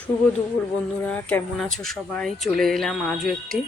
শুভ দুপুর, বন্ধুরা। কেমন আছো সবাই? চলে এলাম আজও একটি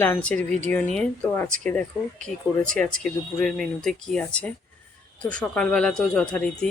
লাঞ্চের ভিডিও নিয়ে। তো আজকে দেখো কি করেছি, আজকে দুপুরের মেনুতে কি আছে? তো সকালবেলা তো যথারীতি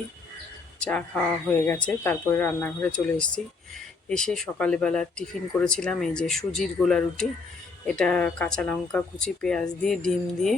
চা খাওয়া হয়ে গেছে, তারপরে রান্নাঘরে চলে এসেছি। এসে সকালবেলা টিফিন করেছিলাম, এই যে সুজির গোলা রুটি এটা কাঁচা লঙ্কা, কুচি, পেঁয়াজ দিয়ে, ডিম দিয়ে,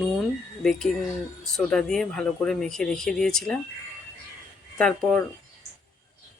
নুন, বেকিং সোডা দিয়ে ভালো করে মেখে রেখে দিয়েছিলাম। তারপর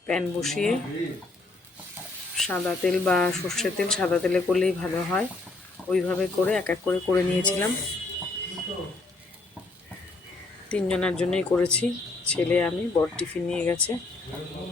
প্যান বসিয়ে সাদা তেল বা সর্ষের তেল সাদা তেলে করলেই ভালো হয়। ওইভাবে করে এক এক করে করে নিয়েছিলাম। তিনজনের জন্যই করেছি। ছেলে, আমি বড় টিফিন নিয়ে গেছে।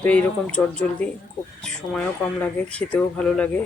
তো এইরকম চটজলদি খুব সময়ও কম লাগে, খেতেও ভালো লাগে।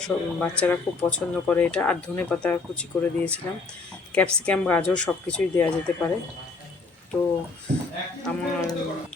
সব বাচ্চারা খুব পছন্দ করে এটা। আর ধনে পাতা কুচি করে দিয়েছিলাম। ক্যাপসিকাম, গাজর সব কিছুই দেওয়া যেতে পারে। তো আমার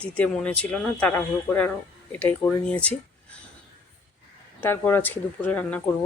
দিতে মনে ছিল না, তাড়াহুড়ো করে আরও এটাই করে নিয়েছি। তারপর আজকে দুপুরে রান্না করব।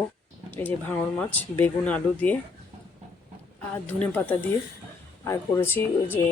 এই যে ভাঙর মাছ, বেগুন, আলু দিয়ে, আর ধনে পাতা দিয়ে। আর করেছি ওই যে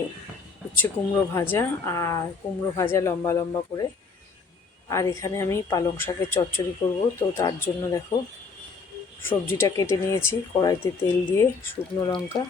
হচ্ছে কুমড়ো ভাজা, আর কুমড়ো ভাজা লম্বা লম্বা করে। আর এখানে আমি পালং শাকের চচ্চড়ি করব। তো তার জন্য দেখো, সবজিটা কেটে নিয়েছি, কড়াইতে তেল দিয়ে শুকনো লঙ্কা,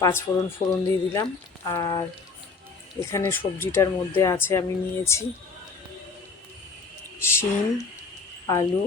পাঁচ ফোড়ন ফোড়ন দিয়ে দিলাম। আর এখানে সবজিটার মধ্যে আছে আমি নিয়েছি শিম, আলু,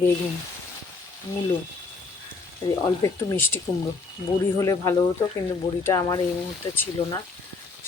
বেগুন, মূলো অল্প একটু মিষ্টি কুমড়ো। বড়ি হলে ভালো হতো, কিন্তু বড়িটা আমার এই মুহূর্তে ছিল না।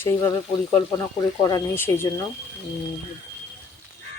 সেইভাবে পরিকল্পনা করে করা নেই, সেই জন্য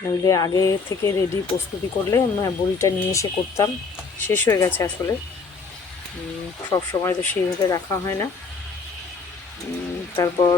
নইলে আগে থেকে রেডি প্রস্তুতি করলে বড়িটা নিয়ে এসে করতাম। শেষ হয়ে গেছে আসলে। সব সময় তো সেইভাবে রাখা হয় না। তারপর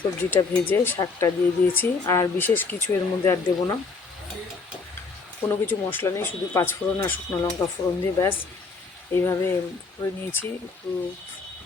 সবজিটা ভেজে শাকটা দিয়ে দিয়েছি। আর বিশেষ কিছু এর মধ্যে আর দেবো না। কোনো কিছু মশলা নেই, শুধু পাঁচফোড়ন আর শুকনো লঙ্কা ফোড়ন দিয়ে ব্যাস। এইভাবে করে নিয়েছি। একটু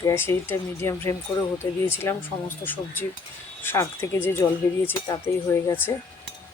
গ্যাস এইটা মিডিয়াম ফ্লেম করে হতে দিয়েছিলাম। সমস্ত সবজি, শাক থেকে যে জল বেরিয়েছে তাতেই হয়ে গেছে।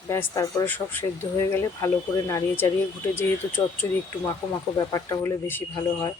ব্যাস, তারপরে সব সেদ্ধ হয়ে গেলে ভালো করে নাড়িয়ে চাড়িয়ে ঘুটে, যেহেতু চচ্চড়ি, একটু মাখো মাখো ব্যাপারটা হলে বেশি ভালো হয়।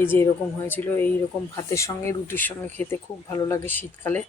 এই যে এরকম হয়েছিল এই রকম ভাতের সঙ্গে, রুটির সঙ্গে খেতে খুব ভালো লাগে শীতকালে।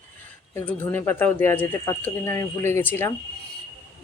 একটু ধনে পাতাও দেওয়া যেতে পারতো কিন্তু আমি ভুলে গেছিলাম,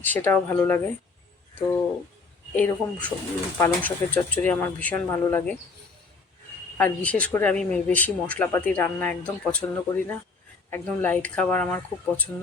সেটাও ভালো লাগে। তো এইরকম পালং শাকের চচ্চড়ি আমার ভীষণ ভালো লাগে। আর বিশেষ করে আমি বেশি মশলাপাতি রান্না একদম পছন্দ করি না। একদম লাইট খাবার আমার খুব পছন্দ।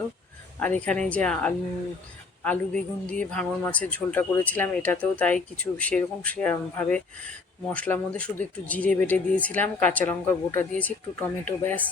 আর এখানে যে আলু বেগুন দিয়ে ভাঙর মাছের ঝোলটা করেছিলাম। এটাতেও তাই কিছু সেরকম সেভাবে মশলার মধ্যে শুধু একটু জিরে বেটে দিয়েছিলাম, কাঁচা লঙ্কা গোটা দিয়েছি, একটু টমেটো ব্যাস,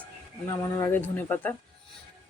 নামানোর আগে ধনে পাতা।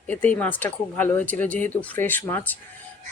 এতেই মাছটা খুব ভালো হয়েছিল, যেহেতু ফ্রেশ মাছ।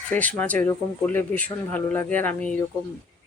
ফ্রেশ মাছ এরকম করলে ভীষণ ভালো লাগে, আর আমি এইরকম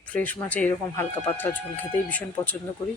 ফ্রেশ মাছে এরকম হালকা পাতলা ঝোল খেতেই ভীষণ পছন্দ করি।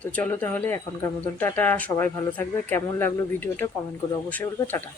তো চলো তাহলে এখনকার মতন, টাটা, সবাই ভালো থাকবে। কেমন লাগল ভিডিওটা কমেন্ট করে অবশ্যই বলবে, টাটা।